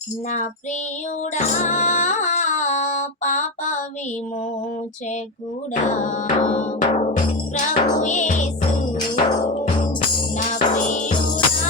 నా ప్రియుడా పాప విమోచకుడా ప్రభు యేసు నా ప్రియుడా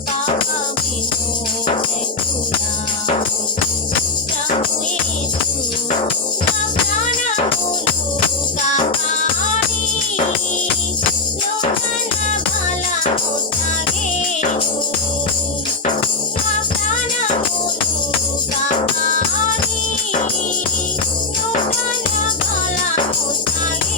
పాప విమోచకుడా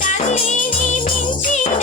తల్లిని మించిన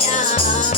Yeah.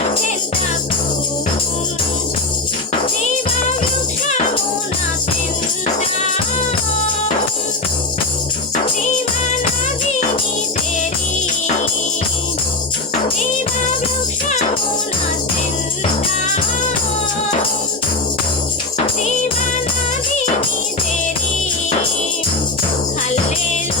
Yeah.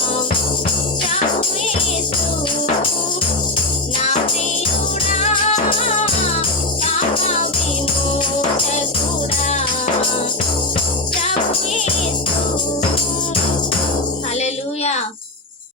Oh.